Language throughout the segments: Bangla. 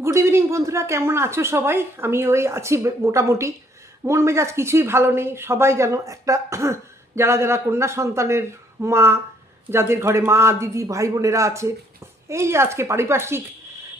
গুড ইভিনিং বন্ধুরা, কেমন আছো সবাই? আমি ওই আছি মোটামুটি। মন মেজাজ কিছুই ভালো নেই। সবাই যেন একটা যারা যারা কন্যা সন্তানের মা, যাদের ঘরে মা, দিদি, ভাই বোনেরা আছে, এই যে আজকে পারিপার্শ্বিক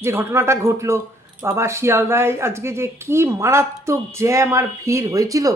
যে ঘটনাটা ঘটলো, বাবা শিয়ালদায় আজকে যে কি মারাত্মক জ্যাম আর ভিড় হয়েছিল,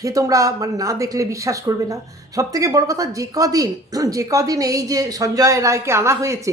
সে তোমরা মানে না দেখলে বিশ্বাস করবে না। সব থেকে বড় কথা, যে কদিন যে কদিন এই যে সঞ্জয় রায়কে আনা হয়েছে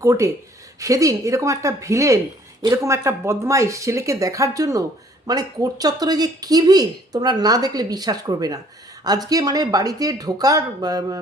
কোর্টে সেদিন এরকম একটা ভিলেন, এরকম একটা বদমাইশ ছেলেকে দেখার জন্য মানে কোর্ট চত্বরে যে কী ভিড়, তোমরা না দেখলে বিশ্বাস করবে না। আজকে মানে বাড়িতে ঢোকার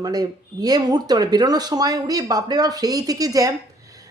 মানে ইয়ে মুহূর্তে মানে বেরোনোর সময় উড়িয়ে বাপরে বাপ, সেই থেকে জ্যাম।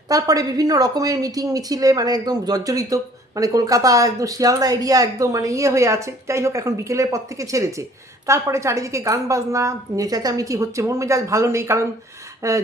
তারপরে বিভিন্ন রকমের মিটিং, মিছিলে মানে একদম জর্জরিত মানে কলকাতা, একদম শিয়ালদা এরিয়া, একদম মানে ইয়ে হয়ে আছে। যাই হোক, এখন বিকেলের পর থেকে ছেড়েছে। তারপরে চারিদিকে গান বাজনা চেঁচামেচি হচ্ছে, মন মেজাজ ভালো নেই, কারণ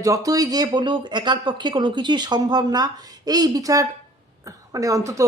যতই যে বলুক, একার পক্ষে কোনো কিছুই সম্ভব না। এই বিচার মানে অন্তত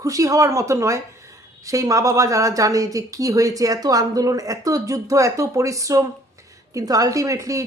খুশি হওয়ার মতো নয়। সেই মা বাবা যারা জানে যে কি হয়েছে, এত আন্দোলন, এত যুদ্ধ, এত পরিশ্রম, কিন্তু আলটিমেটলি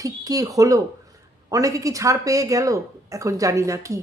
ঠিক কি হলো? অনেকে কি ছাড় পেয়ে গেল? এখন জানি না কি।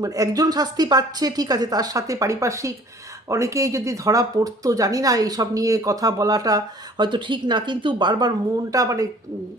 মানে একজন শাস্তি পাচ্ছে, ঠিক আছে, তার সাথে পারিপার্শ্বিক অনেকেই যদি ধরা পড়তো, জানি না এইসব নিয়ে কথা বলাটা হয়তো ঠিক না, কিন্তু বারবার মনটা মানে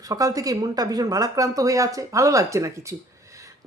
সকাল থেকে মনটা ভীষণ ভারাক্রান্ত হয়ে আছে। ভালো লাগছে না কিছু।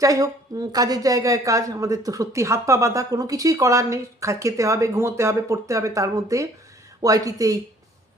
যাই হোক কাজের জায়গায় কাজ, আমাদের তো সত্যি হাত পা বাঁধা, কোনো কিছুই করার নেই। খেতে হবে, ঘুমোতে হবে, পড়তে হবে, তার মধ্যে ওআইটিতে এই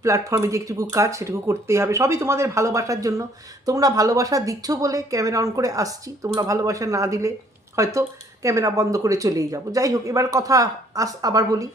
প্ল্যাটফর্মে যে একটুকু কাজ, সেটুকু করতেই হবে। সবই তোমাদের ভালোবাসার জন্য। তোমরা ভালোবাসা দিচ্ছ বলে ক্যামেরা অন করে আসছি। তোমরা ভালোবাসা না দিলে হয়তো ক্যামেরা বন্ধ করে চলেই যাব। যাই হোক, এবার কথা আস আবার বলি।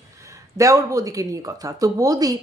দেওর বৌদিকে নিয়ে কথা। তো বৌদি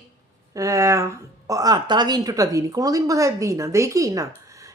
আর তার আগে ইন্ট্রোটা দিইনি। কোনোদিন বোধ হয় দিই না। দেই কি? না।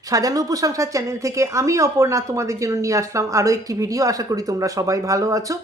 সাজানো উপসংসার চ্যানেল থেকে আমি অপর্ণা তোমাদের জন্য নিয়ে আসলাম আরও একটি ভিডিও আশা করি তোমরা সবাই ভালো আছো।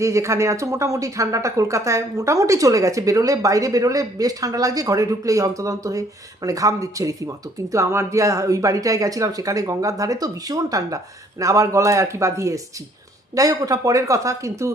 যে যেখানে আছো, মোটামুটি ঠান্ডাটা কলকাতায় মোটামুটি চলে গেছে। বেরোলে, বাইরে বেরোলে বেশ ঠান্ডা লাগছে। ঘরে ঢুকলেই অন্তদন্ত হয়ে মানে ঘাম দিচ্ছে রীতিমতো। কিন্তু আমার যে ওই বাড়িটায় গেছিলাম, সেখানে গঙ্গার ধারে তো ভীষণ ঠান্ডা। মানে আবার গলায় আর কি বাঁধিয়ে এসছি। যাই হোক, ওটা পরের কথা, কিন্তু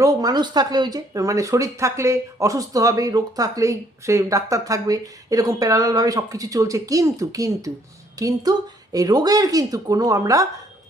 রোগ, মানুষ থাকলে ওই যে মানে শরীর থাকলে অসুস্থ হবে, রোগ থাকলেই সে ডাক্তার থাকবে, এরকম প্যারালালভাবে সব কিছু চলছে। কিন্তু কিন্তু কিন্তু এই রোগের কিন্তু কোনো আমরা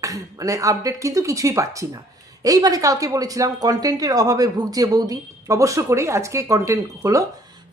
মানে আপডেট কিন্তু কিছুই পাচ্ছি না। এইবারে কালকে বলেছিলাম কন্টেন্টের অভাবে ভুগছে বৌদি। অবশ্য করেই আজকে কন্টেন্ট হলো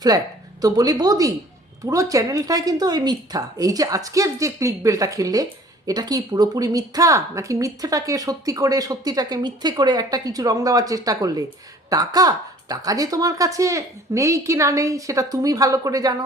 ফ্ল্যাট তো বলি, বৌদি, পুরো চ্যানেলটাই কিন্তু ওই মিথ্যা। এই যে আজকের যে ক্লিক বেলটা খেললে এটা কি পুরোপুরি মিথ্যা? নাকি মিথ্যেটাকে সত্যি করে, সত্যিটাকে মিথ্যে করে একটা কিছু রং দেওয়ার চেষ্টা করলে? টাকা? টাকা যে তোমার কাছে নেই কি না নেই, সেটা তুমি ভালো করে জানো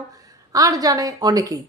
আর জানে অনেকেই।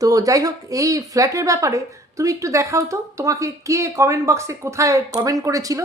তো যাই হোক, এই ফ্ল্যাটের ব্যাপারে তুমি একটু দেখাও তো, তোমাকে কে কমেন্ট বক্সে কোথায় কমেন্ট করেছিল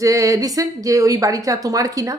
যে রিসেন্ট যে ওই বাড়িটা তোমার কি না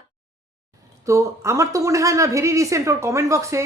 তো আমার তো মনে হয় না ভেরি রিসেন্ট ওর কমেন্ট বক্সে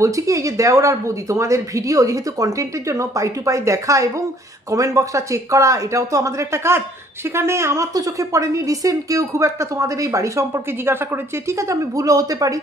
বলছি কি, এই যে দেওর আর বৌদি, তোমাদের ভিডিও যেহেতু কন্টেন্টের জন্য পাই টু পাই দেখা এবং কমেন্ট বক্সটা চেক করা, এটাও তো আমাদের একটা কাজ। সেখানে আমার তো চোখে পড়েনি রিসেন্ট কেউ খুব একটা তোমাদের এই বাড়ি সম্পর্কে জিজ্ঞাসা করেছে। ঠিক আছে, আমি ভুলও হতে পারি।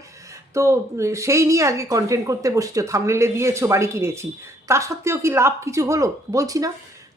তো সেই নিয়ে আগে কন্টেন্ট করতে বসেছো থামনেলে দিয়েছ, বাড়ি কিনেছি। তা সত্ত্বেও কি লাভ কিছু হলো? বলছি না।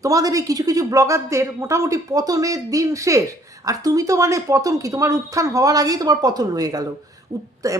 তোমাদের এই কিছু কিছু ব্লগারদের মোটামুটি পতনের দিন শেষ। আর তুমি তো মানে পতন কি? তোমার উত্থান হওয়ার আগেই তোমার পতন হয়ে গেল।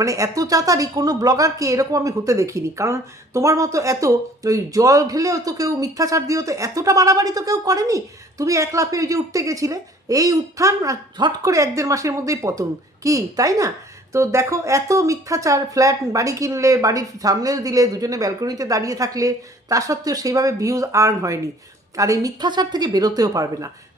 মানে এত চাতারি কোনো ব্লগারকে এরকম আমি হতে দেখিনি। কারণ তোমার মতো এত ওই জল ঢেলেও তো কেউ মিথ্যাচার দিয়েও তো এতটা বাড়াবাড়ি তো কেউ করেনি। তুমি এক লাফে ওই যে উঠতে গেছিলে, এই উত্থান ঝট করে এক দেড় মাসের মধ্যেই পতন। কি, তাই না? তো দেখো, এত মিথ্যাচার, ফ্ল্যাট, বাড়ি কিনলে, বাড়ির সামনেল দিলে, দুজনে ব্যালকনিতে দাঁড়িয়ে থাকলে, তা সত্ত্বেও সেইভাবে ভিউজ আর্ন হয়নি। আর এই মিথ্যাচার থেকে বেরোতেও পারবে না।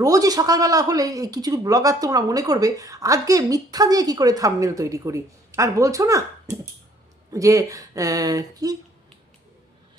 রোজই সকালবেলা হলে এই কিছু ব্লগার তোমরা মনে করবে, আজকে মিথ্যা দিয়ে কি করে থামনেল তৈরি করি? আর বলছো না যে কি?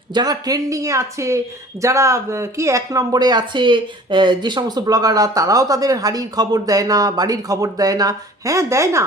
যারা ট্রেন্ডিংয়ে আছে, যারা কি এক নম্বরে আছে যে সমস্ত ব্লগাররা, তারাও তাদের হাড়ির খবর দেয় না, বাড়ির খবর দেয় না। হ্যাঁ দেয় না।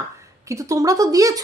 কিন্তু তোমরা তো দিয়েছ।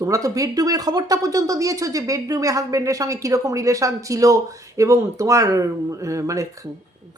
তোমরা তো বেডরুমের খবরটা পর্যন্ত দিয়েছ যে বেডরুমে হাজব্যান্ডের সঙ্গে কীরকম রিলেশন ছিল এবং তোমার মানে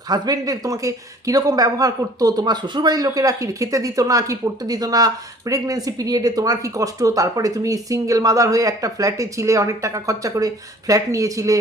হাজব্যান্ডের তোমাকে কীরকম ব্যবহার করতো? তোমার শ্বশুরবাড়ির লোকেরা কি খেতে দিত না, কি পড়তে দিত না? প্রেগনেন্সি পিরিয়ডে তোমার কি কষ্ট? তারপরে তুমি সিঙ্গেল মাদার হয়ে একটা ফ্ল্যাটে ছিলে, অনেক টাকা খরচা করে ফ্ল্যাট নিয়েছিলে।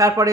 তারপরে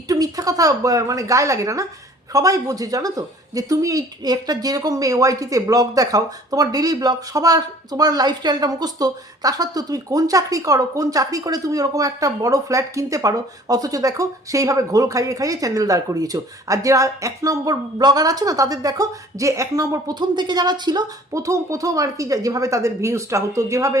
একটু মিথ্যা কথা মানে গায়ে লাগে না না? সবাই বোঝে, জানো তো? যে তুমি এই একটা যেরকম মেয়ে ওয়াইটিতে ব্লগ দেখাও, তোমার ডেলি ব্লগ সবার, তোমার লাইফস্টাইলটা মুখস্থ, তা সত্ত্বেও তুমি কোন চাকরি করো, কোন চাকরি করে তুমি ওরকম একটা বড় ফ্ল্যাট কিনতে পারো, অথচ দেখো, সেইভাবে ঘোল খাইয়ে খাইয়ে চ্যানেল দাঁড় করিয়েছো। আর যারা এক নম্বর ব্লগার আছে না, তাদের দেখো, যে এক নম্বর প্রথম থেকে যারা ছিল, প্রথম প্রথম আর কি, যেভাবে তাদের ভিউজটা হতো, যেভাবে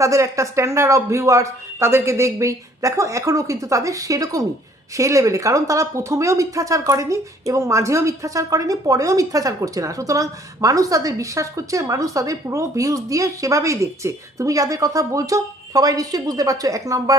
তাদের একটা স্ট্যান্ডার্ড অফ ভিউয়ার্স তাদেরকে দেখবেই। দেখো এখনও কিন্তু তাদের সেরকমই। সেই লেভেলে কারণ তারা প্রথমেও মিথ্যাচার করেনি এবং মাঝেও মিথ্যাচার করেনি, পরেও মিথ্যাচার করছে না। সুতরাং মানুষ তাদের বিশ্বাস করছে, মানুষ তাদের পুরো ভিউজ দিয়ে সেভাবেই দেখছে। তুমি যাদের কথা বলছো, সবাই নিশ্চয়ই বুঝতে পারছ, এক নম্বর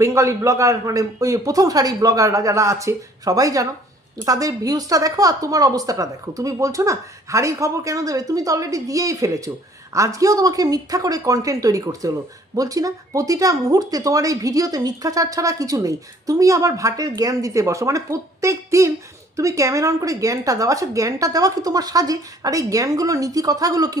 বেঙ্গলি ব্লগার মানে ওই প্রথম সারি ব্লগাররা যারা আছে, সবাই জানো, তাদের ভিউজটা দেখো আর তোমার অবস্থাটা দেখো। তুমি বলছো না হাড়ির খবর কেন দেবে? তুমি তো অলরেডি দিয়েই ফেলেছো। আজকেও তোমাকে মিথ্যা করে কন্টেন্ট তৈরি করতে হলো। বলছি না, প্রতিটা মুহূর্তে তোমার এই ভিডিওতে মিথ্যাচার ছাড়া কিছু নেই। তুমি আবার ভাটের জ্ঞান দিতে বসো। মানে প্রত্যেক দিন তুমি ক্যামেরা অন করে জ্ঞানটা দাও। আচ্ছা জ্ঞানটা দেওয়া কি তোমার সাজে? আর এই জ্ঞানগুলো, নীতি কথাগুলো কি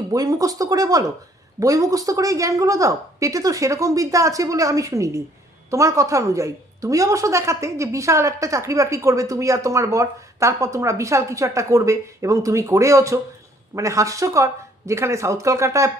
বই মুখস্থ করে বলো? বই মুখস্থ করে এই জ্ঞানগুলো দাও। পেটে তো সেরকম বিদ্যা আছে বলে আমি শুনিনি। তোমার কথা অনুযায়ী। তুমি অবশ্য দেখাতে যে বিশাল একটা চাকরি বাকরি করবে তুমি আর তোমার বর। তারপর তোমরা বিশাল কিছু একটা করবে এবং তুমি করেওছো। মানে হাস্যকর। যেখানে সাউথ কলকাতায়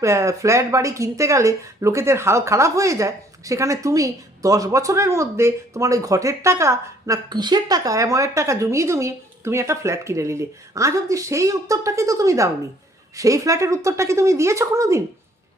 ফ্ল্যাট বাড়ি কিনতে গেলে লোকেদের হাল খারাপ হয়ে যায়, সেখানে তুমি দশ বছরের মধ্যে তোমার ওই ঘটের টাকা না কিসের টাকা এময়ের টাকা জমিয়ে জমিয়ে তুমি একটা ফ্ল্যাট কিনে নিলে। আজ অবধি সেই উত্তরটাকে তো তুমি দাওনি। সেই ফ্ল্যাটের উত্তরটা কি তুমি দিয়েছ কোনো দিন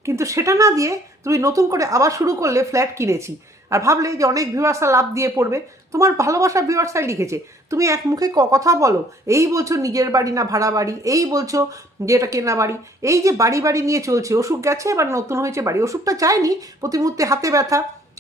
কিন্তু সেটা না দিয়ে তুমি নতুন করে আবার শুরু করলে ফ্ল্যাট কিনেছি। আর ভাবলে যে অনেক ভিউয়ার্সরা লাভ দিয়ে পড়বে। তোমার ভালোবাসার ভিউয়ার্সরাই লিখেছে। তুমি এক মুখে কথা বলো, এই বলছো নিজের বাড়ি না ভাড়া বাড়ি, এই বলছো যে এটা কেনা বাড়ি। এই যে বাড়ি বাড়ি নিয়ে চলছে, অসুখ গেছে, এবার নতুন হয়েছে বাড়ি। ওষুধটা চায়নি প্রতি মুহূর্তে হাতে ব্যথা,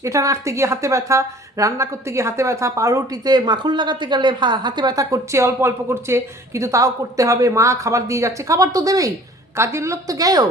এটা নাড়তে গিয়ে হাতে ব্যথা, রান্না করতে গিয়ে হাতে ব্যথা, পাউরুটিতে মাখন লাগাতে গেলে হাতে ব্যথা করছে, অল্প অল্প করছে, কিন্তু তাও করতে হবে, মা খাবার দিয়ে যাচ্ছে, খাবার তো দেবেই। কাজের লোক তো গেও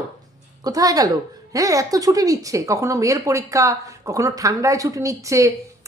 কোথায় গেল? হ্যাঁ এত ছুটি নিচ্ছে, কখনো মেয়ের পরীক্ষা, কখনো ঠান্ডায় ছুটি নিচ্ছে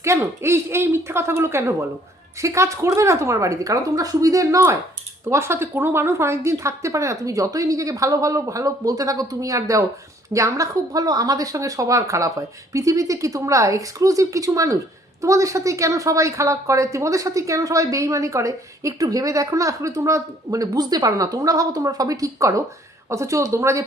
কেন? এই এই মিথ্যা কথাগুলো কেন বলো? সে কাজ করবে না তোমার বাড়িতে, কারণ তোমরা সুবিধের নয়। তোমার সাথে কোনো মানুষ অনেকদিন থাকতে পারে না। তুমি যতই নিজেকে ভালো ভালো ভালো বলতে থাকো, তুমি আর দাও যে আমরা খুব ভালো, আমাদের সঙ্গে সবার খারাপ হয়। পৃথিবীতে কি তোমরা এক্সক্লুসিভ কিছু মানুষ? তোমাদের সাথে কেন সবাই খারাপ করে? তোমাদের সাথে কেন সবাই বেইমানি করে? একটু ভেবে দেখো না, আসলে তোমরা মানে বুঝতে পারো না। তোমরা ভাবো তোমরা সবই ঠিক করো। অথচ তোমরা যে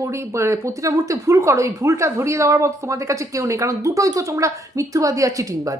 পরি মানে প্রতিটা মুহূর্তে ভুল করো, এই ভুলটা ধরিয়ে দেওয়ার মতো তোমাদের কাছে কেউ নেই। কারণ দুটোই তো তোমরা মিথ্যুবাদী আর চিটিংবাদ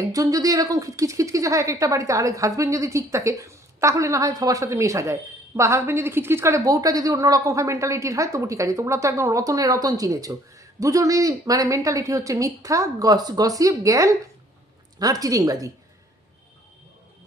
একজন যদি এরকম খিচখিচ খিচখিচে হয় এক একটা বাড়িতে আরেক হাজব্যান্ড যদি ঠিক থাকে, তাহলে না হয় সবার সাথে মেশা যায়। বা হাজব্যান্ড যদি খিচখিচ করে, বউটা যদি অন্যরকম হয় মেন্টালিটির হয়, তবু ঠিক আছে। তোমরা তো একদম রতনে রতন চিনেছো। দুজনেই মানে মেন্টালিটি হচ্ছে মিথ্যা গসিপ জ্ঞান আর চিটিংবাজি।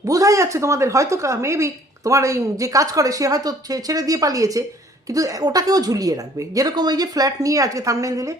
বোঝাই যাচ্ছে তোমাদের, হয়তো মেবি তোমার এই যে কাজ করে, সে হয়তো ছেড়ে দিয়ে পালিয়েছে, কিন্তু ওটাকেও ঝুলিয়ে রাখবে। যেরকম ওই যে ফ্ল্যাট নিয়ে আজকে থামনেল দিলে,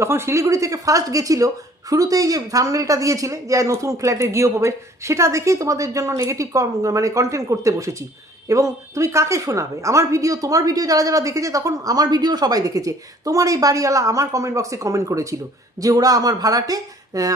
যখন শিলিগুড়ি থেকে ফার্স্ট গেছিল শুরুতেই যে থামনেলটা দিয়েছিলে যে নতুন ফ্ল্যাটের গৃহপ্রবেশ সেটা দেখেই তোমাদের জন্য নেগেটিভ কম মানে কন্টেন্ট করতে বসেছি। এবং তুমি কাকে শোনাবে? আমার ভিডিও তোমার ভিডিও যারা যারা দেখেছে, তখন আমার ভিডিও সবাই দেখেছে। তোমার এই বাড়িওয়ালা আমার কমেন্ট বক্সে কমেন্ট করেছিল যে ওরা আমার ভাড়াটে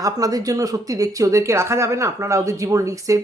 আপনাদের জন্য সত্যি দেখছি, ওদেরকে রাখা যাবে না, আপনারা ওদের জীবন রিক্সে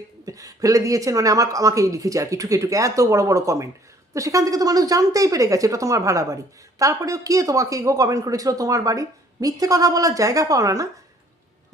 ফেলে দিয়েছেন মানে আমার আমাকেই লিখেছে আর কি, ঠুকে ঠুকে, এত বড় বড় কমেন্ট তো সেখান থেকে তো মানুষ জানতেই পেরে গেছে, এটা তোমার ভাড়া বাড়ি। তারপরেও কে তোমাকে এগো কমেন্ট করেছিল? তোমার বাড়ি? মিথ্যে কথা বলার জায়গা পাও না না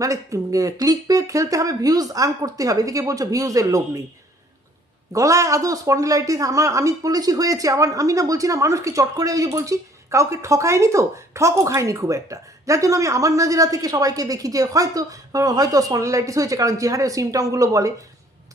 মানে ক্লিক পেয়ে খেলতে হবে ভিউজ আর্ন করতে হবে। এদিকে বলছো ভিউজের লোভ নেই। গলায় আদৌ স্পন্ডিলাইটিস আমার, আমি বলেছি হয়েছে, আমার, আমি না বলছি না, মানুষকে চট করে ওই যে বলছি, কাউকে ঠকায়নি তো? ঠকও খায়নি খুব একটা। যার জন্য আমি আমার নাজেরা থেকে সবাইকে দেখি যে হয়তো হয়তো স্পন্ডিলাইটিস হয়েছে, কারণ যে হারে সিমটমগুলো বলে।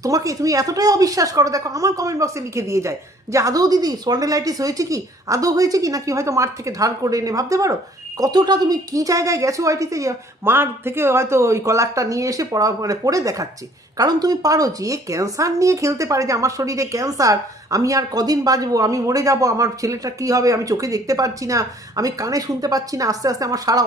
তোমাকে তুমি এতটাই অবিশ্বাস করো, দেখো আমার কমেন্ট বক্সে লিখে দিয়ে যায় যে, আদৌ দিদি স্পন্ডিলাইটিস হয়েছে কি? আদৌ হয়েছে কি? নাকি হয়তো মাঠ থেকে ধার করে এনে ভাবতে পারো? কতটা তুমি কি জায়গায় গেছো আইটিতে যে মাঠ থেকে হয়তো ওই কলারটা নিয়ে এসে পড়া মানে পড়ে দেখাচ্ছে? কারণ তুমি পারো যে ক্যান্সার নিয়ে খেলতে পারে যে আমার শরীরে ক্যান্সার আমি আর কদিন বাঁচবো, আমি মরে যাব, আমার ছেলেটা কী হবে, আমি চোখে দেখতে পাচ্ছি না, আমি কানে শুনতে পাচ্ছি না, আস্তে আস্তে আমার সারা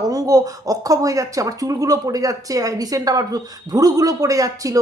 অঙ্গ অক্ষম হয়ে যাচ্ছে, আমার চুলগুলো পড়ে যাচ্ছে রিসেন্ট আবার ভুরুগুলো পড়ে যাচ্ছিল।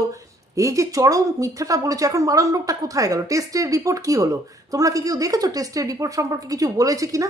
এই যে চরম মিথ্যাটা বলেছ, এখন মারণ রোগটা কোথায় গেল? টেস্টের রিপোর্ট কি হলো? তোমরা কি কেউ দেখেছ টেস্টের রিপোর্ট সম্পর্কে কিছু বলেছে কি না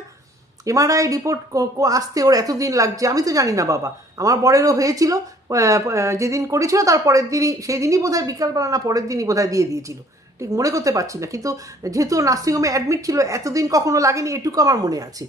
এমআরআই রিপোর্ট আসতে ওর এতদিন লাগছে, আমি তো জানি না বাবা। আমার বরেরও হয়েছিল যেদিন করেছিল, তার পরের দিনই সেই দিনই বোধহয় বিকালবেলা না পরের দিনই বোধহয় দিয়ে দিয়েছিল। ঠিক মনে করতে পারছি না, কিন্তু যেহেতু নার্সিংহোমে অ্যাডমিট ছিল, এতদিন কখনো লাগেনি, এটুকু আমার মনে আছে।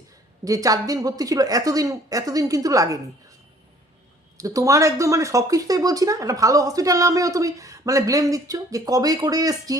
যে চার দিন ভর্তি ছিল, এতদিন এতদিন কিন্তু লাগেনি। তো তোমার একদম মানে সব কিছুতেই বলছি না, একটা ভালো হসপিটাল নামেও তুমি মানে ব্লেম দিচ্ছ যে কবে করে এসছি।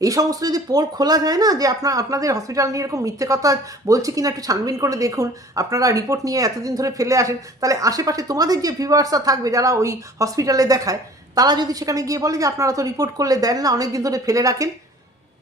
এই সমস্ত যদি পোর খোলা যায় না যে আপনার আপনাদের হসপিটাল নিয়ে এরকম মিথ্যে কথা বলছে কিনা একটু ছানবিন করে দেখুন, আপনারা রিপোর্ট নিয়ে এতদিন ধরে ফেলে আসেন, তাহলে আশেপাশে তোমাদের যে ভিউয়ার্সরা থাকবে যারা ওই হসপিটালে দেখায়, তারা যদি সেখানে গিয়ে বলে যে আপনারা তো রিপোর্ট করলে দেন না অনেক দিন ধরে ফেলে রাখেন,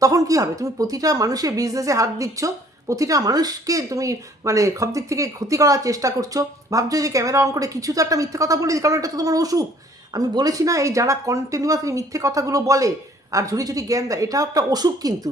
তখন কি হবে? তুমি প্রতিটা মানুষের বিজনেসে হাত দিচ্ছ প্রতিটা মানুষকে তুমি মানে সব দিক থেকে ক্ষতি করার চেষ্টা করছ। ভাবছ যে ক্যামেরা অন করে কিছু তো একটা মিথ্যে কথা বলে কারণ এটা তো তোমার অসুখ। আমি বলেছি না এই যারা কন্টিনিউয়াসলি মিথ্যে কথাগুলো বলে আর ঝুড়ি ঝুড়ি জ্ঞান দেয়, এটাও একটা অসুখ কিন্তু।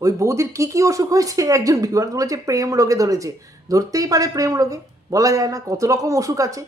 ওই বৌদির কি কি অসুখ হয়েছে, একজন বিভাগ বলেছে প্রেম রোগে ধরেছে। ধরতেই পারে প্রেম রোগে, বলা যায় না কত রকম অসুখ আছে।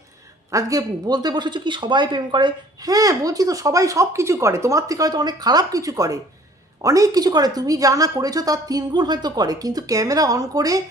আজকে বলতে বসেছো কি সবাই প্রেম করে? হ্যাঁ বলছি তো সবাই সব কিছু করে, তোমার থেকে হয়তো অনেক খারাপ কিছু করে। অনেক কিছু করে, তুমি যা না করেছ তার তিনগুণ হয়তো করে, কিন্তু ক্যামেরা অন করে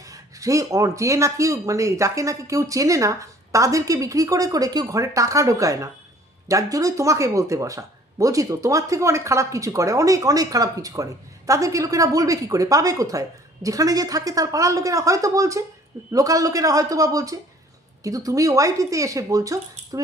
সেই যে নাকি মানে যাকে নাকি কেউ চেনে না, তাদেরকে বিক্রি করে করে কেউ ঘরে টাকা ঢোকায় না। যার জন্যই তোমাকে বলতে বসা। বলছি তো, তোমার থেকে অনেক খারাপ কিছু করে, অনেক অনেক খারাপ কিছু করে। তাদেরকে লোকেরা বলবে কি করে, পাবে কোথায়? যেখানে যে থাকে তার পাড়ার লোকেরা হয়তো বলছে, লোকাল লোকেরা হয়তো বা বলছে। কিন্তু তুমি ওয়াইটিতে এসে বলছো, তুমি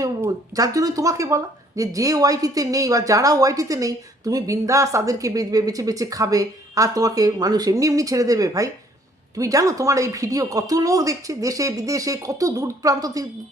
যার জন্যই তোমাকে বলা। যে যে ওয়াইটিতে নেই বা যারা ওয়াইটিতে নেই, তুমি বিন্দাস তাদেরকে বেছে বেছে খাবে আর তোমাকে মানুষ এমনি এমনি ছেড়ে দেবে ভাই। তুমি জানো তোমার এই ভিডিও কত লোক দেখছে? দেশে, বিদেশে কত দূর প্রান্ত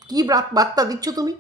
কী বার্তা দিচ্ছ তুমি?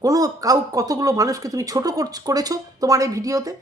কোনো কাউ, কতগুলো মানুষকে তুমি ছোট করছ- করেছ তোমার এই ভিডিওতে?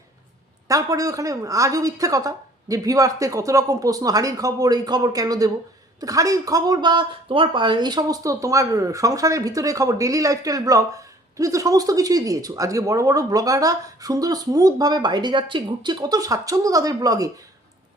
তারপরে ওখানে আজও মিথ্যে কথা যে, ভিউয়ার্সদের কত রকম প্রশ্ন, হাড়ির খবর, এই খবর কেন দেবো? তো হাড়ির খবর বা তোমার এই সমস্ত তোমার সংসারের ভিতরে খবর ডেলি লাইফস্টাইল ব্লগ তুমি তো সমস্ত কিছুই দিয়েছ। আজকে বড় বড় ব্লগাররা সুন্দর স্মুথভাবে বাইরে যাচ্ছে, ঘুরছে, কত স্বাচ্ছন্দ্য তাদের ব্লগে।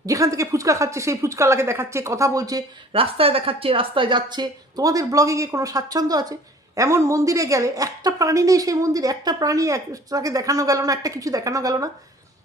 যেখান থেকে ফুচকা খাচ্ছে, সেই ফুচকালাকে দেখাচ্ছে, কথা বলছে, রাস্তায় দেখাচ্ছে, রাস্তায় যাচ্ছে। তোমাদের ব্লগে গিয়ে কোনো স্বাচ্ছন্দ্য আছে? এমন মন্দিরে গেলে একটা প্রাণী নেই সেই মন্দিরে, একটা প্রাণী এক- তাকে দেখানো গেল না, একটা কিছু দেখানো গেল না।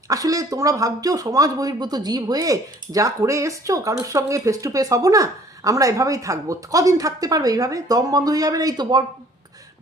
আসলে তোমরা ভাবছ সমাজ বহির্ভূত জীব হয়ে যা করে এসছো, কারোর সঙ্গে ফেস টু ফেস হব না? আমরা এভাবেই থাকব। কদিন থাকতে পারবে এইভাবে? দম বন্ধ হয়ে যাবে না এই তো বর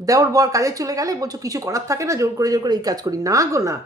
দেওর বর কাজে চলে গেলে বলছো, কিছু করার থাকে না, জোর করে জোর করে এই কাজ করি। না গো, না।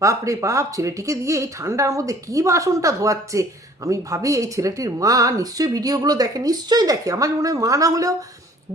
বাপ রে বাপ, ছেলেটিকে দিয়ে এই ঠান্ডার মধ্যে কী বাসনটা ধোয়াচ্ছে? আমি ভাবি, এই ছেলেটির মা নিশ্চয়ই ভিডিওগুলো দেখে, নিশ্চয়ই দেখে। আমার মনে হয় মা না হলেও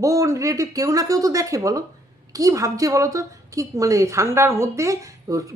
বোন, রিলেটিভ কেউ না কেউ তো দেখে, বলো। কি ভাবছে বলো তো? কি মানে ঠান্ডার মধ্যে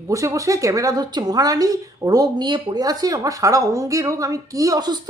বসে বসে ক্যামেরা ধরছে মহারানী, রোগ নিয়ে পড়ে আছে, আমার সারা অঙ্গে রোগ, আমি কি অসুস্থ?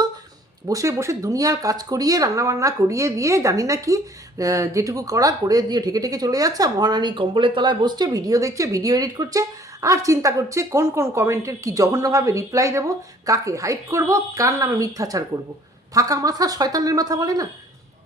বসে বসে দুনিয়ার কাজ করিয়ে, রান্নাবান্না করিয়ে দিয়ে, জানি না কি যেটুকু করা করে দিয়ে ঠেকে ঠেকে চলে যাচ্ছে। মহারানী কম্বলের তলায় বসছে ভিডিও দেখছে ভিডিও এডিট করছে, আর চিন্তা করছে কোন কোন কমেন্টের কি জঘন্যভাবে রিপ্লাই দেবো, কাকে হাইট করব, কার নামে মিথ্যাচার করব। ফাঁকা মাথা শয়তানের মাথা বলে না?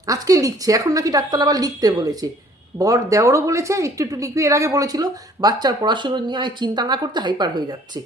আজকে লিখছে, এখন নাকি ডাক্তার আবার লিখতে বলেছে। বর দেওরও বলেছে, একটু একটু লিখবি এর আগে বলেছিল, বাচ্চার পড়াশুনো নিয়ে চিন্তা না করতে হাইপার হয়ে যাচ্ছে।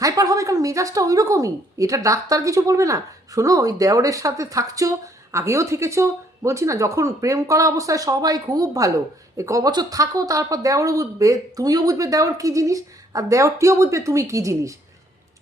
হাইপার হবে কারণ মেজাজটা ওই রকমই এটা ডাক্তার কিছু বলবে না। শোনো, ওই দেওরের সাথে থাকছো, আগেও থেকেছো। বলছি না, যখন প্রেম করা অবস্থায় সবাই খুব ভালো। এই ক বছর থাকো, তারপর দেওরও বুঝবে, তুমিও বুঝবে দেওর কী জিনিস, আর দেওরটিও বুঝবে তুমি কী জিনিস।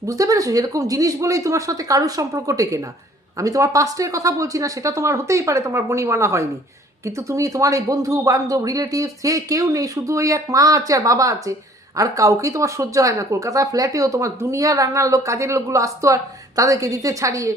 বুঝতে পেরেছ? এরকম জিনিস বলেই তোমার সাথে কারোর সম্পর্ক টেকে না। আমি তোমার পাস্টের কথা বলছি না, সেটা তোমার হতেই পারে, তোমার বনিমানা হয়নি। কিন্তু তুমি তোমার এই বন্ধু, বান্ধব রিলেটিভ সে কেউ নেই, শুধু ওই এক মা আছে আর বাবা আছে। আর কাউকেই তোমার সহ্য হয় না। কলকাতা ফ্ল্যাটেও তোমার দুনিয়ার রান্নার লোক, কাজের লোকগুলো আসতো আর তাদেরকে দিতে ছাড়িয়ে।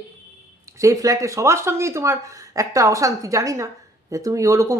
সেই ফ্ল্যাটে সবার সঙ্গেই তোমার একটা অশান্তি, জানি না। যে তুমি ওরকম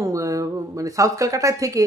মানে সাউথ কলকাতায় থেকে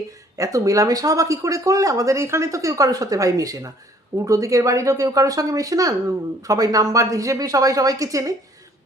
এত মেলামেশা বা কী করে করলে? আমাদের এখানে তো কেউ কারোর সাথে ভাই মেশে না। উল্টো দিকের বাড়িরও কেউ কারোর সঙ্গে মেশে না। সবাই নাম্বার হিসেবে সবাই সবাইকে চেনে।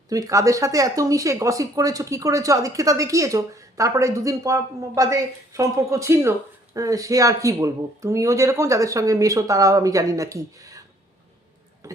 তুমি কাদের সাথে এত মিশে গসিপ করেছ, কি করেছ, আদিক্ষেতা দেখিয়েছো? তারপরে দুদিন পর, বাদে সম্পর্ক ছিন্ন। সে আর কি বলব? তুমিও যেরকম যাদের সঙ্গে মেশো, তারাও আমি জানি না কি।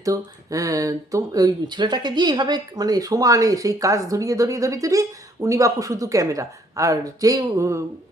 তো ওই ছেলেটাকে দিয়ে এইভাবে মানে সমানে সেই কাজ ধরিয়ে ধরিয়ে ধরিয়ে ধরিয়ে উনি বাপু শুধু ক্যামেরা। আর যেই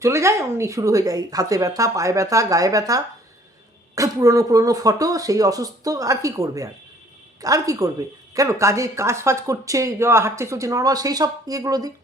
চলে যায়, উনি শুরু হয়ে যায়। হাতে ব্যথা, পায়ে ব্যথা, গায়ে ব্যথা, পুরনো পুরনো ফটো, সেই অসুস্থ, আর কি করবে আর? আর কি করবে? কেন? কাজে কাজ ফাজ করছে যা হাঁটতে চলছে নর্মাল সেই সব ইয়েগুলো দিক।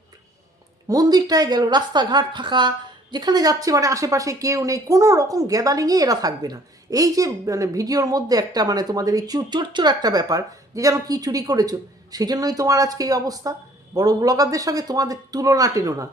মন্দিরটায় গেল, রাস্তাঘাট ফাঁকা যেখানে যাচ্ছে মানে আশেপাশে কেউ নেই, কোনো রকম গ্যাদারিংয়ে এরা থাকবে না। এই যে মানে ভিডিওর মধ্যে একটা মানে তোমাদের এই চুর চোর একটা ব্যাপার যে, যেন কী চুরি করেছ সেই জন্যই তোমার আজকে এই অবস্থা। বড় ব্লগারদের সঙ্গে তোমাদের তুলনা টেনো না।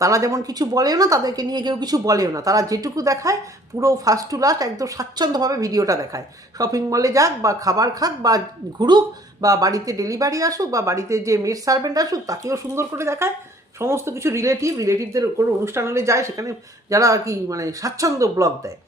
তারা যেমন কিছু বলেও না, তাদেরকে নিয়ে কেউ কিছু বলেও না। তারা যেটুকু দেখায়, পুরো ফার্স্ট টু লাস্ট একদম স্বাচ্ছন্দ্যভাবে ভিডিওটা দেখায়। শপিং মলে যাক বা খাবার খাক বা ঘুরুক বা বাড়িতে ডেলিভারি আসুক বা বাড়িতে যে মেড সার্ভেন্ট আসুক, তাকেও সুন্দর করে দেখায়। সমস্ত কিছু রিলেটিভ রিলেটিভদের কোনো অনুষ্ঠান হলে যায়, সেখানে যারা আর কি মানে স্বাচ্ছন্দ্য ব্লগ দেয়।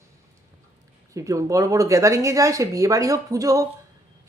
বড় বড় গ্যাদারিংয়ে যায়, সে বিয়ে বাড়ি হোক, পুজো হোক,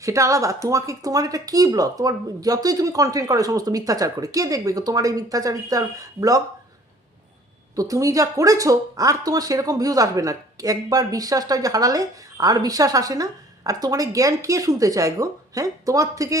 সেটা আলাদা। তোমাকে, তোমার এটা কী ব্লগ তোমার যতই তুমি কন্টেন্ট করো সমস্ত মিথ্যাচার করে, কে দেখবে তোমার এই মিথ্যাচারিতার ব্লগ তো তুমি যা করেছ, আর তোমার সেরকম ভিউজ আসবে না। একবার বিশ্বাসটা যে হারালে, আর বিশ্বাস আসে না। আর তোমার এই জ্ঞান কে শুনতে চায় গো? হ্যাঁ? তোমার থেকে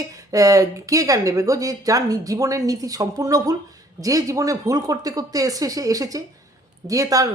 কে জ্ঞান নেবে গো যে যার জীবনের নীতি সম্পূর্ণ ভুল? যে জীবনে ভুল করতে করতে এসে সে এসেছে যে তার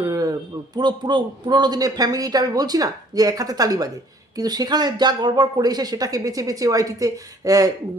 পুরো পুরো পুরোনো দিনের ফ্যামিলিটা আমি বলছি না যে এক হাতে তালি বাজে। কিন্তু সেখানে যা গড়বড় করে এসে সেটাকে বেছে বেছে ওয়াইটিতে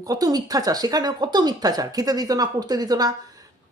কত মিথ্যাচার সেখানে কত মিথ্যাচার। খেতে দিত না, পড়তে দিত না।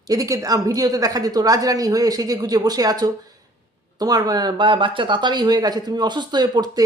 এদিকে ভিডিওতে দেখা যেত, রাজরানী হয়ে সেজে গুজে বসে আছো। তোমার বা, বাচ্চা তাড়াতাড়ি হয়ে গেছে, তুমি অসুস্থ হয়ে পড়তে।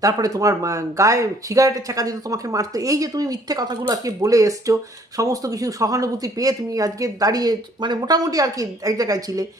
তারপরে তোমার গায়ে সিগারেটের ছাকা দিত তোমাকে মারতো। এই যে তুমি মিথ্যে কথাগুলো আজকে বলে এসছো, সমস্ত কিছু সহানুভূতি পেয়ে তুমি আজকে দাঁড়িয়ে মানে মোটামুটি আর কি এক জায়গায় ছিলে।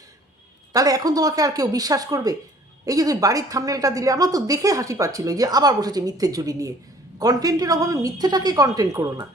তাহলে এখন তোমাকে আর কেউ বিশ্বাস করবে? এই যে তুমি বাড়ির থামনেলটা দিলে, আমার তো দেখে হাসি পাচ্ছিল যে আবার বসেছে মিথ্যের ঝুড়ি নিয়ে। কন্টেন্টের অভাবে মিথ্যেটাকে কন্টেন্ট করো না।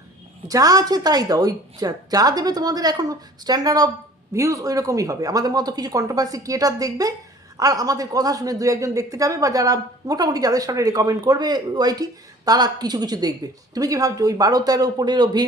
যা আছে তাই দাও। ওই যা- দেবে তোমাদের এখন স্ট্যান্ডার্ড অফ ভিউজ ওই রকমই হবে। আমাদের মতো কিছু কন্ট্রোভার্সি ক্রিয়েটার দেখবে আর আমাদের কথা শুনে দু একজন দেখতে যাবে বা যারা মোটামুটি যাদের সামনে রেকমেন্ড করবে ওয়াইটি তারা কিছু কিছু দেখবে। তুমি কি ভাবছ ওই বারো তেরো পনেরো ভি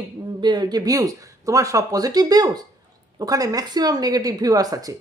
যে ভিউজ তোমার সব পজিটিভ ভিউজ ওখানে ম্যাক্সিমাম নেগেটিভ ভিউয়ার্স আছে।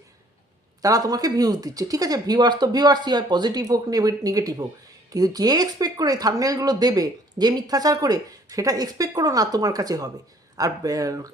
তারা তোমাকে ভিউজ দিচ্ছে। ঠিক আছে ভিউয়ার্স তো ভিউয়ার্সই হয় পজিটিভ হোক নেগেটিভ হোক। কিন্তু যে এক্সপেক্ট করে থামনেলগুলো দেবে, যে মিথ্যাচার করে, সেটা এক্সপেক্ট করো না তোমার কাছে হবে। আর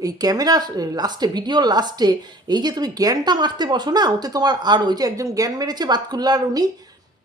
এই ক্যামেরা লাস্টে ভিডিওর লাস্টে এই যে তুমি জ্ঞানটা মারতে বসো না, ওতে তোমার আর ওই যে একজন জ্ঞান মেরেছে, বাতকুল্লার উনি,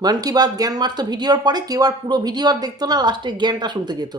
মান কি বাত জ্ঞান মারতো ভিডিওর পরে, কেউ আর পুরো ভিডিও আর দেখতো না লাস্টে জ্ঞানটা শুনতে যেত।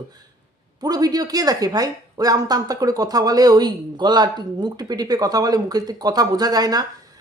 পুরো ভিডিও কে দেখে ভাই? ওই আমতা আমতা করে কথা বলে, ওই গলা মুখ টিপে টিপে কথা বলে মুখে কথা বোঝা যায় না,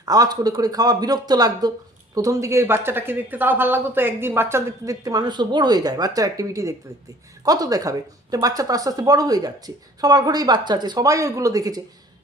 আওয়াজ করে করে খাওয়া বিরক্ত লাগতো। প্রথম দিকে ওই বাচ্চাটাকে দেখতে তাও ভালো লাগতো, তো একদিন বাচ্চা দেখতে দেখতে মানুষ বোর হয়ে যায় বাচ্চার অ্যাক্টিভিটি দেখতে দেখতে। কত দেখাবে? তো বাচ্চা তো আস্তে আস্তে বড় হয়ে যাচ্ছে। সবার ঘরেই বাচ্চা আছে, সবাই ওইগুলো দেখেছে।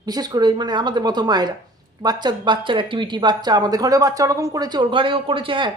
বিশেষ করে মানে আমাদের মতো মায়েরা। বাচ্চা, বাচ্চার অ্যাক্টিভিটি বাচ্চা, আমাদের ঘরেও বাচ্চা ওরকম করেছে, ওর ঘরেও করেছে হ্যাঁ।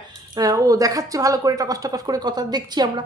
ও দেখাচ্ছে ভালো করে, টকাস টকাস করে কথা দেখছি আমরা।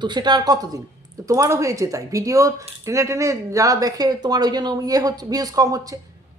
তো সেটা আর কতদিন? তোমারও হয়েছে তাই। ভিডিও টেনে টেনে যারা দেখে তোমার ওই জন্য ইয়ে হচ্ছে ভিউজ কম হচ্ছে।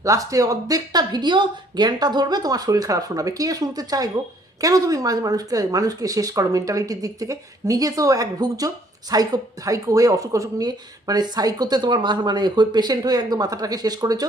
লাস্টে অর্ধেকটা ভিডিও জ্ঞানটা ধরবে, তোমার শরীর খারাপ শোনাবে। কে শুনতে চায় গো? কেন তুমি মানুষকে মানুষকে শেষ করো মেন্টালিটির দিক থেকে? নিজে তো এক ভুগছো সাইকো সাইকো হয়ে, অসুখ অসুখ নিয়ে মানে সাইকোতে তোমার মানে হয়ে পেশেন্ট হয়ে একদম মাথাটাকে শেষ করেছ,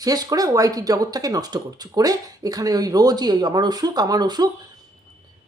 শেষ করে ওয়াইটির জগৎটাকে নষ্ট করছ। করে এখানে ওই রোজই ওই আমার অসুখ আমার অসুখ,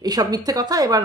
এইসব মিথ্যে কথা, এবার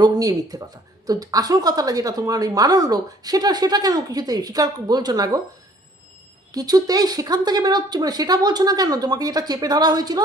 রোগ নিয়ে মিথ্যে কথা। তো আসল কথাটা যেটা তোমার এই মারণ রোগ, সেটা সেটা কেন কিছুতেই স্বীকার বলছো না গো? কিছুতেই সেখান থেকে বেরোচ্ছে মানে সেটা বলছো না কেন? তোমাকে যেটা চেপে ধরা হয়েছিল,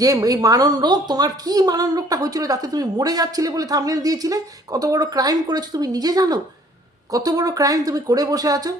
যে এই মানন রোগ, তোমার কি মানন রোগটা হয়েছিল যাতে তুমি মরে যাচ্ছিলে বলে থামনেল দিয়েছিলে? কত বড় ক্রাইম করেছ তুমি নিজে জানো? কত বড় ক্রাইম তুমি করে বসে আছো?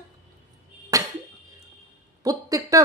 প্রত্যেকটা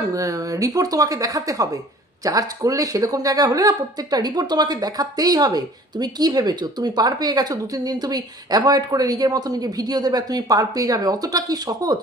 রিপোর্ট তোমাকে দেখাতে হবে। চার্জ করলে সেরকম জায়গায় হলে না প্রত্যেকটা রিপোর্ট তোমাকে দেখাতেই হবে। তুমি কি ভেবেছো? তুমি পার পেয়ে গেছো দু তিন দিন তুমি অ্যাভয়েড করে নিজের মতো নিজে ভিডিও দেবে, তুমি পার পেয়ে যাবে। অতটা কি সহজ?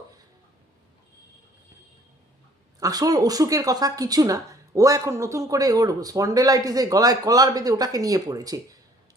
আসল অসুখের কথা কিছু না। ও এখন নতুন করে ওর স্পন্ডেলাইটিসে গলায় কলার বেঁধে ওটাকে নিয়ে পড়েছে।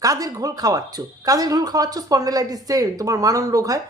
কাদের ঘোল খাওয়াচ্ছ? কাদের ঘোল খাওয়াচ্ছ? স্পন্ডেলাইটিসে তোমার মারণ রোগ হয়।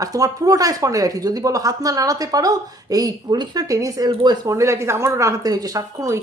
আর তোমার পুরোটাই স্পন্ডেলাইটিস যদি বলো হাত না নাড়াতে পারো, এই বলি কি না টেনিস এলবো স্পন্ডেলাইটিস আমারও নাড়াতে হয়েছে। সাক্ষণ ওই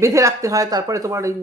বেঁধে রাখতে হয়। তারপরে তোমার ওই,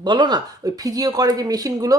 বলো না, ওই ফিজিও করে যে মেশিনগুলো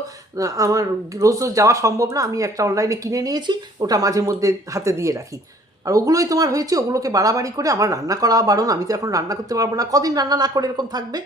আমার রোজ রোজ যাওয়া সম্ভব না। আমি একটা অনলাইনে কিনে নিয়েছি, ওটা মাঝে মধ্যে হাতে দিয়ে রাখি। আর ওগুলোই তোমার হয়েছে ওগুলোকে বাড়াবাড়ি করে আমার রান্না করা বারণ, আমি তো এখন রান্না করতে পারব না। কদিন রান্না না করে এরকম থাকবে?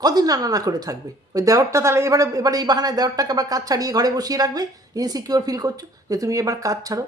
কদিন রান্না না করে থাকবে? ওই দেওয়ারটা তাহলে এবারে এবারে এই বাহানায় দেওয়ারটাকে আবার কাজ ছাড়িয়ে ঘরে বসিয়ে রাখবে? ইনসিকিওর ফিল করছ? যে তুমি এবার কাজ ছাড়ো।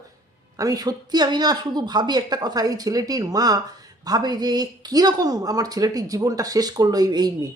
আমি সত্যি, আমি না শুধু ভাবি একটা কথা, এই ছেলেটির মা ভাবে যে কীরকম আমার ছেলেটির জীবনটা শেষ করল এই এই মেয়ে।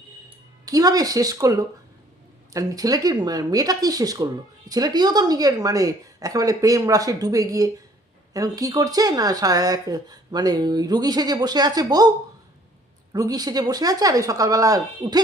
কীভাবে শেষ করল? আর ছেলেটির মেয়েটা কী শেষ করল? ছেলেটিও তো নিজের মানে একেবারে প্রেম রাশে ডুবে গিয়ে এখন কি করছে? না এক মানে রুগী সেজে বসে আছে বউ। রুগী সেজে বসে আছে আর এই সকালবেলা উঠে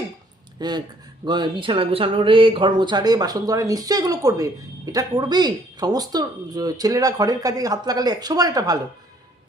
বিছানা গোছানো রে, ঘর মোছারে, বাসন ধরে, নিশ্চয়ই এগুলো করবে। এটা করবেই। সমস্ত ছেলেরা ঘরের কাজে হাত লাগালে একশোবার এটা ভালো।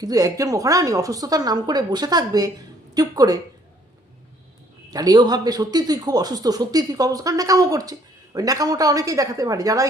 কিন্তু একজন মহারানী অসুস্থতার নাম করে বসে থাকবে, চুপ করে। আর এও ভাববে, সত্যি তুই খুব অসুস্থ, সত্যি তুই অসুস্থ কারণ করছে। ওই ন্যাকামোটা অনেকেই দেখাতে পারে। যারা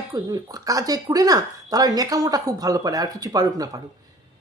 কাজে করে না, তারা ওই ন্যাকামোটা খুব ভালো পারে, আর কিছু পারুক না পারুক।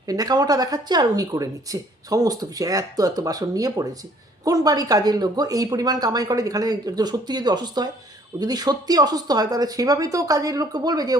এই ন্যাকামোটা দেখাচ্ছে আর উনি করে নিচ্ছে। সমস্ত কিছু, এত এত বাসন নিয়ে পড়েছে। কোন বাড়ি কাজের লোক এই পরিমাণ কামাই করে যেখানে একজন সত্যি যদি অসুস্থ হয়, ও যদি সত্যি অসুস্থ হয়, তাহলে সেভাবেই তো কাজের লোককে বলবে যে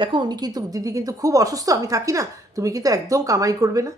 দেখো, উনি কিন্তু, দিদি কিন্তু খুব অসুস্থ, আমি থাকি না, তুমি কিন্তু একদম কামাই করবে না।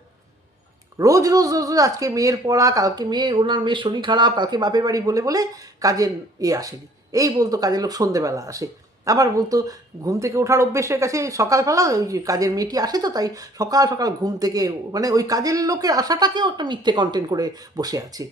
রোজ রোজ রোজ রোজ আজকে মেয়ের পড়া, কালকে মেয়ে, ওনার মেয়ের শরীর খারাপ, কালকে বাপের বাড়ি বলে বলে কাজের এ আসেনি। এই বলতো কাজের লোক সন্ধেবেলা আসে। আবার বলতো, ঘুম থেকে ওঠার অভ্যেস হয়ে গেছে, সকালবেলা ওই যে কাজের মেয়েটি আসে তো, তাই সকাল সকাল ঘুম থেকে মানে ওই কাজের লোকের আশাটাকেও একটা মিথ্যে কন্টেন্ট করে বসে আছে।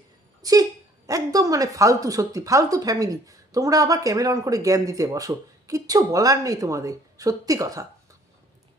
ছি, একদম মানে ফালতু সত্যি, ফালতু ফ্যামিলি তোমরা আবার ক্যামেরা অন করে জ্ঞান দিতে বসো। কিচ্ছু বলার নেই তোমাদের, সত্যি কথা।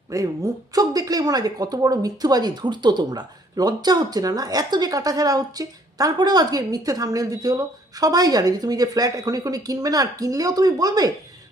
এই মুখ চোখ দেখলেই মনে হয় যে কত বড় মিথ্যুবাজি ধূর্ত তোমরা। লজ্জা হচ্ছে না না? এত যে কাটাছেড়া হচ্ছে তারপরেও আজকে মিথ্যে থামনেল দিতে হলো। সবাই জানে যে তুমি যে ফ্ল্যাট এখন এখনই কিনবে না, আর কিনলেও তুমি বলবে,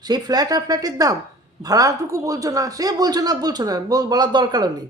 সেই ফ্ল্যাট আর ফ্ল্যাটের দাম। ভাড়াটুকু বলছো না, সে বলছো না বলছো না বলার দরকারও নেই।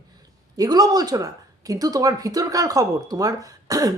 এগুলো বলছো না, কিন্তু তোমার ভিতরকার খবর, তোমার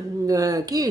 কি,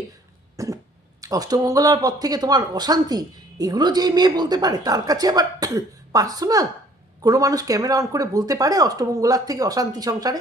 অষ্টমঙ্গলার পর থেকে তোমার অশান্তি, এগুলো যে মেয়ে বলতে পারে, তার কাছে আবার পার্সোনাল কোনো মানুষ ক্যামেরা অন করে বলতে পারে অষ্টমঙ্গলার থেকে অশান্তি সংসারে?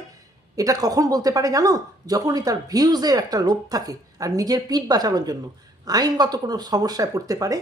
এটা কখন বলতে পারে জানো? যখনই তার ভিউজের একটা লোভ থাকে আর নিজের পিঠ বাঁচানোর জন্য। আইনগত কোনো সমস্যায় পড়তে পারে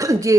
যে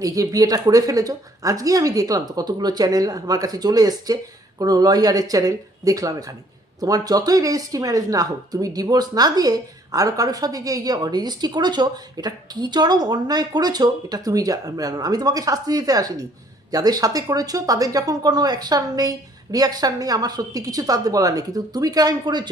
এই যে বিয়েটা করে ফেলেছো। আজকেই আমি দেখলাম তো কতগুলো চ্যানেল আমার কাছে চলে এসছে। কোনো লয়ারের চ্যানেল দেখলাম এখানে। তোমার যতই রেজিস্ট্রি ম্যারেজ না হোক, তুমি ডিভোর্স না দিয়ে আরও কারোর সাথে যে এই যে রেজিস্ট্রি করেছ, এটা কী চরম অন্যায় করেছ, এটা তুমি জানো আমি তোমাকে শাস্তি দিতে আসিনি। যাদের সাথে করেছ, তাদের যখন কোনো অ্যাকশান নেই রিয়াকশান নেই আমার সত্যি কিছু তাতে বলার নেই। কিন্তু তুমি ক্রাইম করেছ।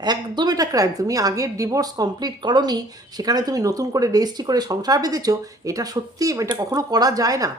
একদম এটা ক্রাইম তুমি আগের ডিভোর্স কমপ্লিট করনি, সেখানে তুমি নতুন করে রেজিস্ট্রি করে সংসার বেঁধেছো, এটা সত্যি এটা কখনো করা যায় না।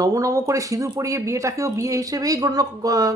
নম নম করে সিঁদুর পরিয়ে বিয়েটাকেও বিয়ে হিসেবেই গণ্য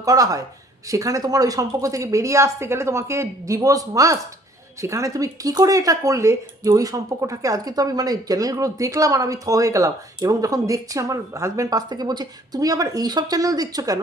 করা হয়। সেখানে তোমার ওই সম্পর্ক থেকে বেরিয়ে আসতে গেলে তোমাকে ডিভোর্স মাস্ট সেখানে তুমি কি করে এটা করলে যে ওই সম্পর্কটাকে? আজকে তো আমি মানে চ্যানেলগুলো দেখলাম আর আমি থ হয়ে গেলাম। এবং যখন দেখছি আমার হাজব্যান্ড পাশ থেকে বলছে, তুমি আবার এই সব চ্যানেল দেখছ কেন?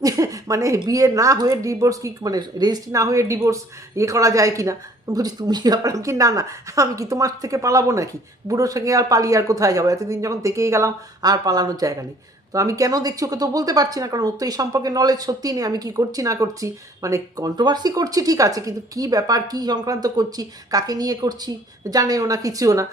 মানে বিয়ে না হয়ে ডিভোর্স কি মানে রেজিস্ট্রি না হয়ে ডিভোর্স ইয়ে করা যায় কি না বলছি, তুমি আবার কি না না, আমি কি তোমার থেকে পালাবো নাকি? বুড়োর সঙ্গে আর পালিয়ে আর কোথায় যাব? এতদিন যখন থেকেই গেলাম, আর পালানোর জায়গা নেই। তো আমি কেন দেখছি ওকে তো বলতে পারছি না, কারণ ওর তো এই সম্পর্কে নলেজ সত্যি নেই, আমি কি করছি, না করছি? মানে কন্ট্রোভার্সি করছি, ঠিক আছে, কিন্তু কি ব্যাপার, কি সংক্রান্ত করছি, কাকে নিয়ে করছি, জানেও না, কিছুও না।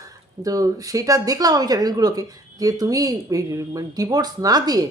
তো সেটা দেখলাম আমি চ্যানেলগুলোকে যে তুমি ডিভোর্স না দিয়ে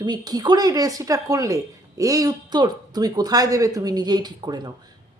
তুমি কি করে এই রেসিটা করলে? এই উত্তর তুমি কোথায় দেবে তুমি নিজেই ঠিক করে নাও।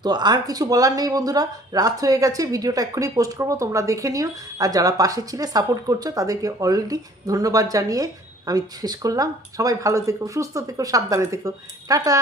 তো আর কিছু বলার নেই বন্ধুরা, রাত হয়ে গেছে, ভিডিওটা এক্ষুনি পোস্ট করব, তোমরা দেখে নিও। আর যারা পাশে ছিলে সাপোর্ট করছ, তাদেরকে অলরেডি ধন্যবাদ জানিয়ে আমি শেষ করলাম। সবাই ভালো থেকো, সুস্থ থেকো, সাবধানে থেকো। টাটা!